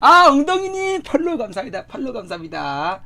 아 엉덩이님 팔로 감사합니다. 팔로 감사합니다.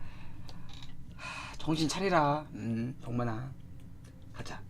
하, 정신 차리라. 음 정만아 가자.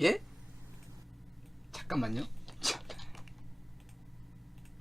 예? 잠깐만요. 참.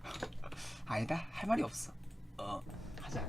아니다 할 말이 없어. 어 가자.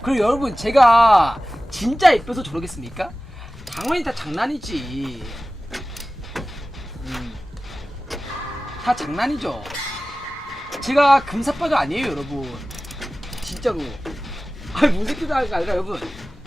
그리고 여러분 제가 진짜 예뻐서 저러겠습니까? 당연히 다 장난이지. 음. 다 장난이죠. 제가 금사빠가 아니에요, 여러분. 진짜로. 아니, 무색기다가 아니라, 여러분.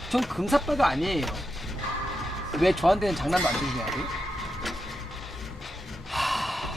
전 금사빠가 아니에요. 왜 저한테는 장난도 안 쳐주냐고? 하...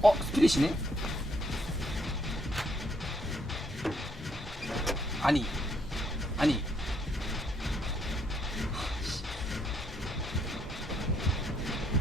어, 스피릿이네? 아니. 아니.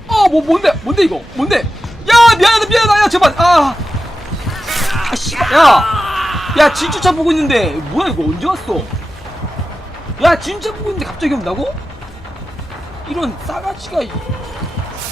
어, 뭐, 뭔데? 뭔데, 이거? 뭔데? 야, 미안하다, 미안하다, 야, 제발, 아. 야. 야, 진주차 보고 있는데, 뭐야, 이거 언제 왔어? 야, 진짜 보고 있는데 갑자기 온다고? 이런 싸가지가, 이-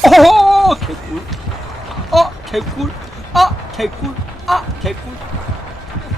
어허, 개꿀. 아, 개꿀. 아, 개꿀. 아, 개꿀.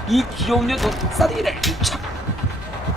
이 귀여운 녀석, 싸대기를, 착.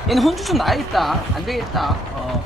얘는 혼주 좀 나야겠다. 안 되겠다. 어.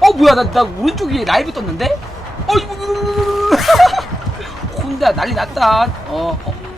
어, 뭐야, 나, 나 오른쪽에 라이브 떴는데? 어, 이거. 혼자 난리 났다. 어, 어. 어?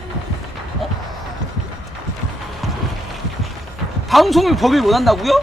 방송을 보길 원한다고요?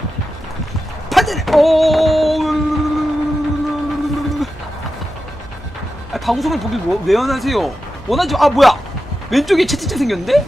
판단해. 어. 아, 방송을 보길 뭐, 왜 원하세요? 원하지 아 뭐야? 왼쪽에 채팅창 생겼는데?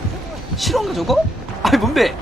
실화인가 저거? 아니 뭔데?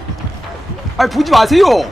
아니 보지 마세요.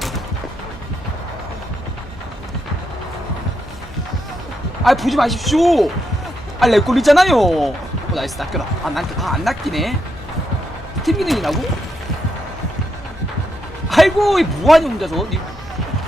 아 보지 마십시오. 아 렉골 있잖아요. 어 나이스 낚여라. 안 낚여. 아안 낚이네. 팀 기능이라고? 아이고 이 뭐하니 혼자서? 니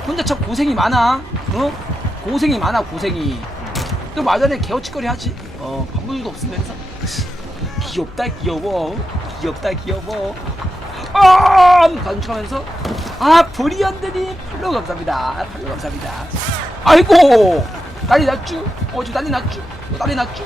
혼자 참 고생이 많아. 어? 고생이 많아 고생이. 또 마전에 개어치거리 하지. 어 아무 일도 없으면서. 귀엽다 귀여워. 귀엽다 귀여워. 아! 단축하면서 아 브리언드님 팔로우 감사합니다. 팔로우 감사합니다. 아이고 난리 났쥬? 어, 저 난리 났쥬? 어, 난리 났쥬?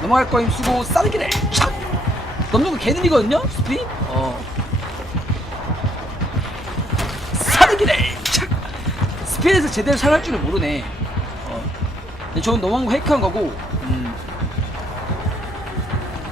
넘어갈 거임 수고 싸르기를 착! 넘는 거 개는이거든요? 스피? 어. 스피에서 제대로 사용할 줄을 모르네. 어. 저건 너무한 거 해크한 거고, 음.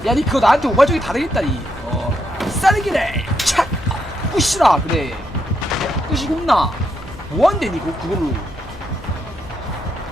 야, 니 그거 나한테 오발적이 다르겠다, 니. 어. 싸르기를 착! 뿌시라, 그래. 뿌시고 없나? 뭐한대, 니, 그거, 그걸로.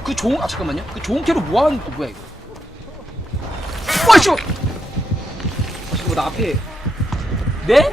그 좋은 아 잠깐만요. 그 좋은 캐로 뭐하는 어 뭐야 이거? 와쇼! 아, 지금 나 앞에 네?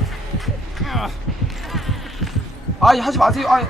아이 하지 마세요. 아이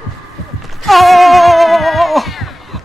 아!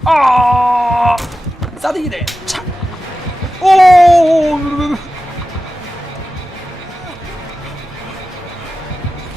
아! 싸대기네. 차. 오!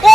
오!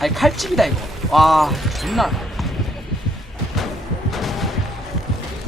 아니 칼집이다 이거. 와, 존나.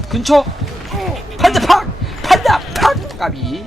근처 판자 팍! 판자 팍! 까비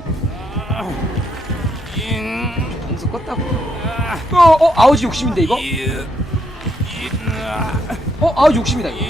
공수 껐다고 어, 어, 아우지 욕심인데 이거? 어, 아우지 욕심이다 이거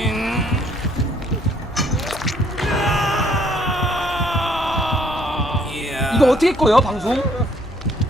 이거 어떻게 꺼요 방송?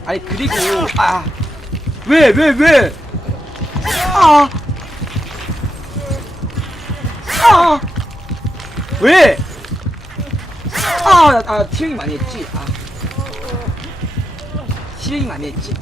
아니 그리고 아 왜, 왜, 왜? 아! 아! 왜? 아, 나- 아, 티링 많이 했지. 아. 티링 많이 했지.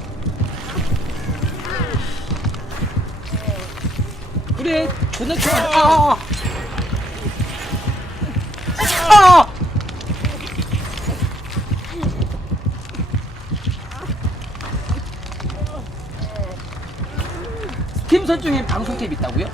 그래, 존나 좋아. 아! 아! 팀 설정에 방송 탭 있다고요?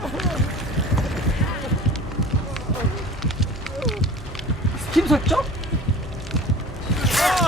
팀 설정?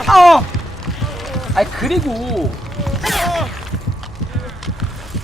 아! 아니 그리고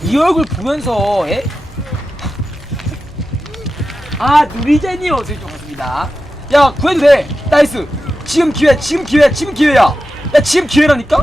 이 얼굴 보면서 에? 아 누리제니 어서 좀 왔습니다 야 구해도 돼. 나이스. 지금 기회 지금 기회 지금 기회야. 야 지금 기회라니까?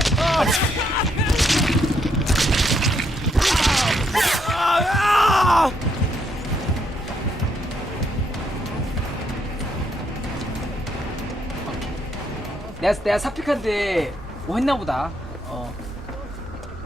내가 내가 사픽한데 뭐 했나 보다. 어.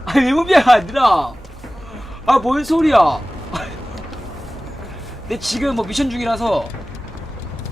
아니 외모비가 아니라 아뭔 소리야 내 지금 뭐 미션 중이라서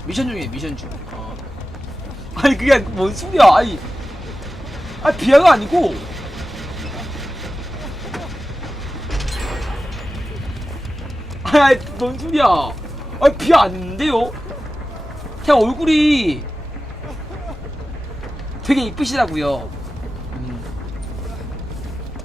미션 중이에요 미션 중. 어. 아니 그게 뭔 소리야. 아니 아 비하가 아니고. 아이 뭔 소리야. 아 비하 아닌데요. 그냥 얼굴이 되게 이쁘시다고요. 음.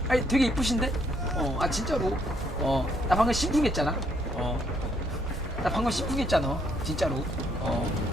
아니 되게 이쁘신데? 어아 진짜로. 어나 방금 심쿵했잖아. 어 나 방금 심쿵했잖아 진짜로. 어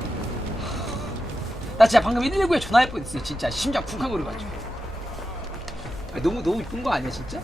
나 진짜 방금 119에 전화할 뻔했어 진짜. 심장 쿵쾅 거려가지고. 아, 너무 너무 이쁜 거 아니야 진짜?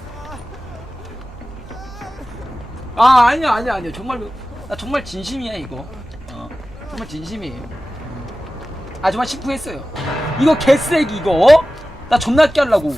아 아니야 아니야 아니야. 정말로 나 정말 진심이야 이거. 어. 정말 진심이에요. 음. 아 정말 심쿵했어요. 이거 개쓰레기 이거. 어? 나 존나 게 하려고.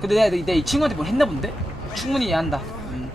근데 내가 내이 친구한테 뭘 했나 본데? 충분히 이해한다 음.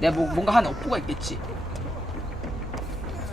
내가 뭐, 뭔가 한 업보가 있겠지.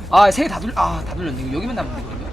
아세 개다 돌, 아다 돌렸네. 여기만 남았네 그러면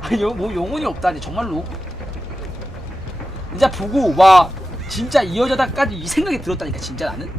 아니 여, 뭐 영혼이 없다니 정말로? 진짜 보고 와. 진짜 이 여자다까지 이 생각이 들었다니까 진짜 나는?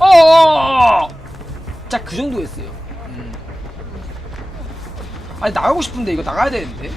어! 진짜 그 정도였어요. 음. 아니 나가고 싶은데 이거 나가야 되는데?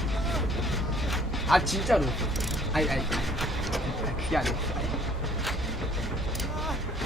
아 진짜로. 아니 아니 아니. 그게 아니야 아니.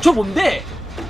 저 뭔데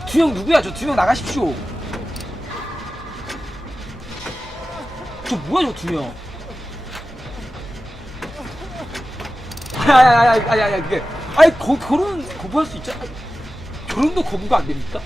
두 명 누구야 저 두 명 나가십시오 저 뭐야 저 두 명 아야야야야야야 그게 아니 거, 결혼 거부할 수 있잖아 결혼도 거부가 안 됩니까?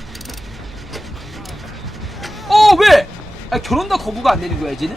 어 왜? 아니 결혼도 거부가 안 되는 거야 이제는?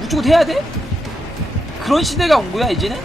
무조건 해야 돼? 그런 시대가 온 거야 이제는?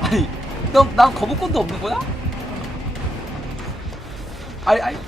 아니 넌난 거부권도 없는 거야? 아니 아니.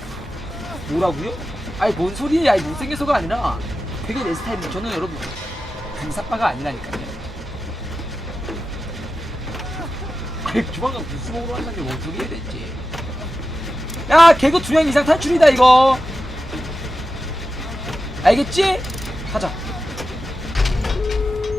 뭐라고요? 아니 뭔 소리야 아니 못생겨서가 아니라 되게 내 스타일인데 저는 여러분 금사빠가 아니라니까요. 아니 조만간 구스먹으로 한다는 게뭔 소리야 대체? 야 개그 두명 이상 탈출이다 이거. 알겠지? 가자.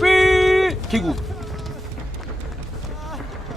삐! 개구.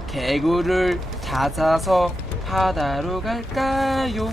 개구를 찾아서 바다로 갈까요?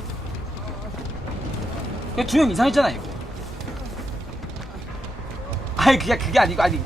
두명 이상 있잖아 이거. 아니 그게 그게 아니고 아니.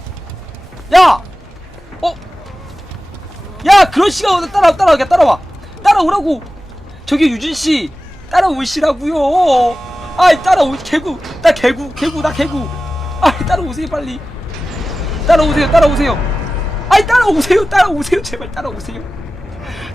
야! 어? 야 그런 시간 오다 따라 따라와 따라와. 따라오라고. 저기 유진 씨 따라오시라고요. 아이 따라오 개구 나 개구 개구 나 개구. 아이 따라오세요 빨리. 따라오세요 따라오세요. 아이 따라오세요 따라오세요 제발 따라오세요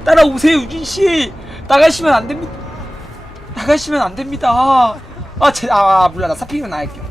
따라오세요 유진 씨. 나가시면 안 됩니다. 나가시면 안 됩니다. 아 제아 아, 몰라. 나 사피면 나갈게요.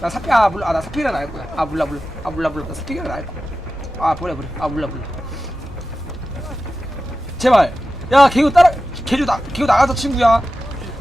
나 사피 아 몰라. 아, 나 사피가 나갈 거야. 아 몰라 몰라. 아 몰라 몰라. 나 사피가 나갈 거야. 아 버려 버려 아 몰라 몰라. 제발. 야 개구 따라 개구 나 개구 나가서 친구야.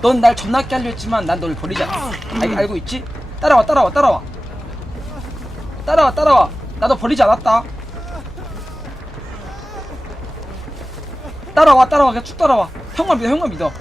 넌 날 존나게 하려 했지만 난 널 버리지 않았어 알, 알고 있지? 따라와 따라와 따라와. 따라와 따라와. 나도 버리지 않았다 따라와 따라와 그냥 쭉 따라와. 형만 믿어 형만 믿어.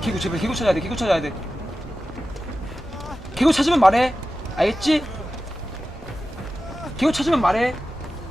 개구 제발 개구 찾아야 돼 개구 찾아야 돼. 개구 찾으면 말해. 알겠지? 개구 찾으면 말해.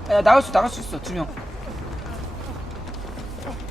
야 나갈 수 나갈 수 있어 두명.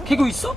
개구 있어?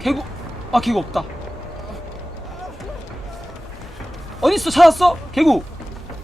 개구 아 개구 없다. 어디 있어? 찾았어? 개구.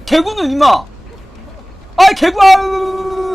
개구는 임마. 아 개구 아유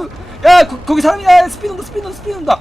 야 거, 거기 사람이 야. 스피드 온다 스피드 온다 스피드 온다.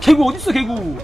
개구 어디 있어 개구?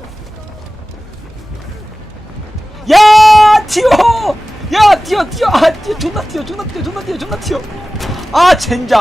야 튀어! 야 뛰어 뛰어. 아 뛰어 존나 뛰어 존나 뛰어 존나 뛰어 존나 뛰어. 아 젠장.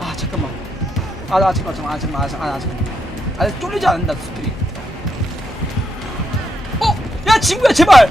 아 잠깐만. 아나 잠깐만 잠깐만 아 잠깐만 아 잠깐만 아 잠깐만. 아 쫄리지 않는다 스피릿 어? 야 친구야 제발.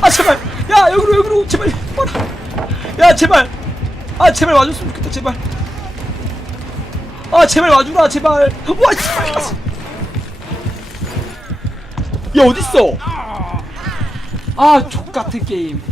아 제발. 야 여기로 여기로 제발. 와라 야 제발 아 제발 와줬으면 좋겠다 제발 아 제발 와주라 제발 와 씨발 야 어딨어 아 족같은 게임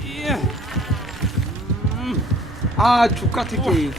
아 족같은 게임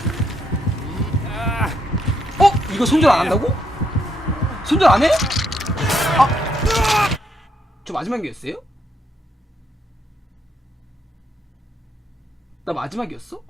어? 이거 손절 안 한다고? 손절 안 해? 아. 저 마지막이었어요? 나 마지막이었어?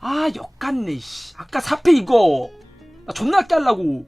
아 역같네 씨. 아까 4패 이거. 나 존나 하려고